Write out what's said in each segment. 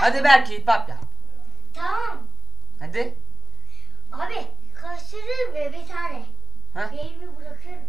Hadi belki hip hop yap. Tamam. Hadi. Abi kaçırır mı bir tane? Ha? Bir elimi bırakıyorum.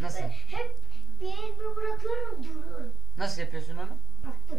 Nasıl? Böyle hep bir elimi bırakıyorum duruyorum. Nasıl yapıyorsun onu? Bak dur.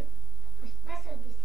Nasıl biz?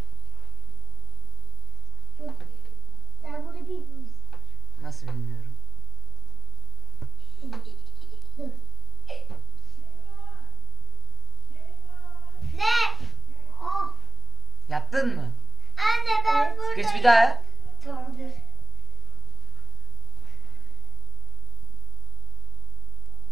Dur. Sen bunu bilmiyorsun. Nasıl bilmiyorum. Dur. Ne? Oh. Yaptın mı? Anne ben Evet. buradayım. Geç bir daha yap. Tamam dur.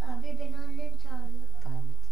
Abi beni annem çağırıyor. Tamam bitti.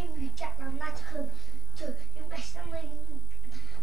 En büyük yapmamdan çıkıyorum. Çünkü başlamda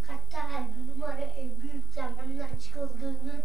hatta numara en büyük yapmamdan çıkıldığını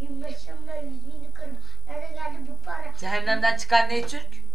25 yaşımda yüzünü kırım. Nerede geldi bu para? Cehennemden çıkan ne Türk?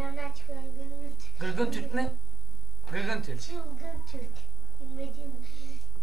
Nereden çıkıldığını Gırgın Türk mü? Gırgın Türk. Çılgın Türk. İmrecin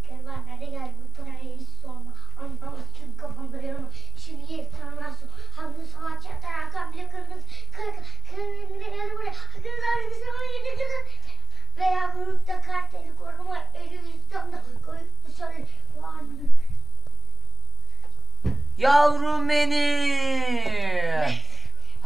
Kervan nerede geldi bu parayı hiç sorma. Anlamaz çünkü kafamda yorma. Şimdi yer tanımazsın. Hangi sanatçı atar Hakan bile kırmızı. Kırk. Kırmızı geldi buraya. Kızlar bize oynadı kızlar. Veya grupta karteli koruma. Eli üstamda koyup söyle. Lan Yavrum benim.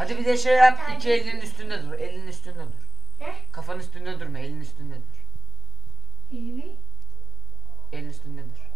Hadi bir de şey yap. İki elinin üstünde dur. Elinin üstünde dur. Ne? Kafanın üstünde durma. Elin üstünde dur. Elimi Elin üstünde dur.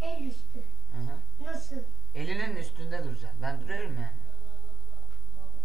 el üstü. Hı hı. Nasıl? Elinin üstünde duracaksın. Ben duruyorum yani.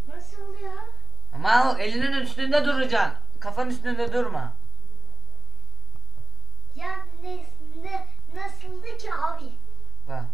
Nasıl ya? Ama elinin üstünde duracaksın. Kafanın üstünde durma. Ya ne, ne, nasıldı ki abi? Bak.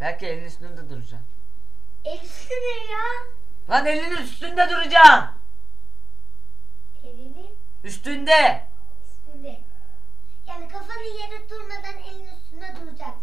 Belki elinin üstünde duracaksın. El üstü ne ya? Lan elinin üstünde duracaksın. Elinin Üstünde. üstünde. Yani kafanı yere durmadan elin üstünde duracaksın.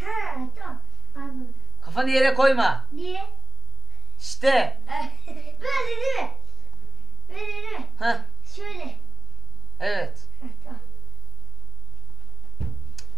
Ha tamam anladım. Kafanı yere koyma. Niye? İşte. Böyle değil mi? Böyle değil mi? Heh. Şöyle. Evet. Ha, tamam.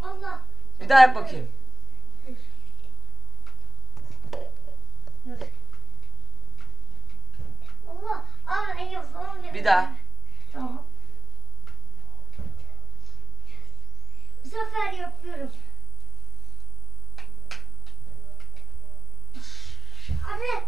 Allah. Bir daha yap bakayım. Dur. Allah. Abi en son Bir daha. Tamam. Bu sefer yapıyorum. Abi.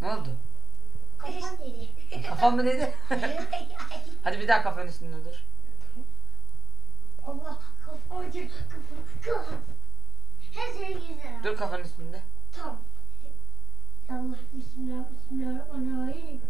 Ne oldu? Kafam dedi. Kafan mı dedi? Hadi bir daha kafanın üstünde dur. Allah kafam acır. Kafam. Kafam. Her şey güzel. Dur kafanın üstünde. Tamam. Allah bismillah bismillahirrahmanirrahim.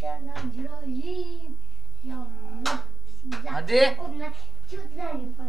Şernancırayim. Ya Allah bismillah. Hadi. Onlar güzel yapar.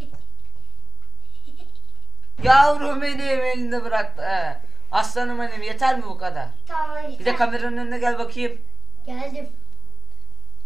Yavrum benim elinde bıraktı. He. Aslanım benim yeter mi bu kadar? Tamam Bir de yeter. kameranın önüne gel bakayım. Geldim.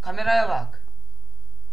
Kameraya bak.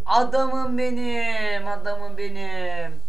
Adamım benim, adamım benim.